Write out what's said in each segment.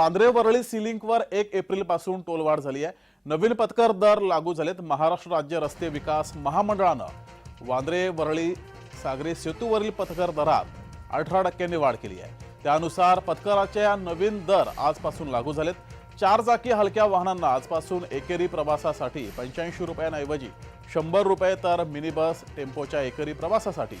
वांद्रे वरळी सिलिंकवर एक एप्रिलपासून टोलवाढ झाली आहे. नवीन पथकर दर लागू झालेत. महाराष्ट्र राज्य रस्ते विकास महामंडळानं वांद्रे वरळी सागरी सेतूवरील पथकर दरात अठरा टक्क्यांनी वाढ केली आहे. त्यानुसार पथकराच्या नवीन दर आजपासून लागू झालेत. चार चाकी हलक्या वाहनांना आजपासून एकेरी प्रवासासाठी पंच्याऐंशी रुपयांऐवजी शंभर रुपये तर मिनी बस टेम्पोच्या एकेरी प्रवासासाठी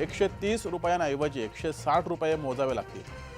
एकशे तीस रुपयांऐवजी एकशे साठ रुपये मोजावे लागतील.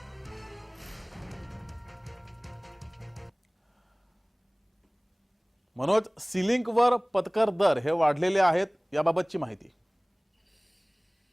मनोज सिलिंकवर पथकर दर हे वाढलेले आहेत याबाबतची माहिती.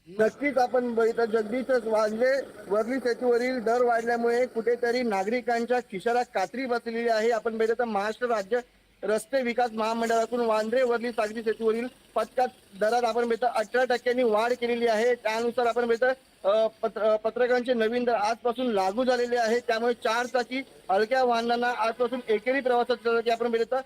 नक्कीच आपण बघितलं जगदीशच वाजले वरली सेतूवरील दर वाढल्यामुळे कुठेतरी नागरिकांच्या खिशाला कात्री बसलेली आहे. आपण बघितलं तर महाराष्ट्र राज्य रस्ते विकास महामंडळाकडून वांद्रे वरली सागरी सेतूवरील पथकात दरात आपण मिळतं अठरा टक्क्यांनी वाढ केलेली आहे. त्यानुसार आपण मिळतं पत्र- पत्रकारांचे नवीन दर आजपासून लागू झालेले आहे. त्यामुळे चार चाकी हलक्या वाहनांना आजपासून एकेरी प्रवासासाठी आपण मिळतं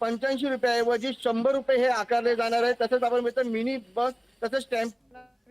पंच्याऐंशी रुपयाऐवजी शंभर रुपये हे आकारले जाणार आहे. तसंच आपण मिळतं मिनी बस तसंच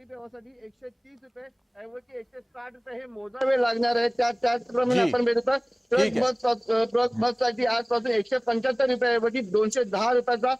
प्रवासासाठी एकशे तीस रुपये ऐवजी एकशे साठ रुपये हे मोजावे लागणार आहे त्या त्याचप्रमाणे. आपण ट्रक ठीक आहे. बस ट्रक बससाठी आजपासून एकशे पंच्याहत्तर रुपये ऐवजी दोनशे दहा रुपयाचा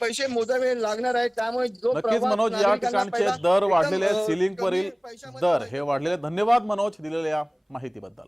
पैसे मोजावे लागणार आहे त्यामुळे जो नक्कीच मनोज या ठिकाणचे दर वाढलेले कमी पैशामध्ये दर हे वाढलेले. धन्यवाद मनोज दिलेल्या माहितीबद्दल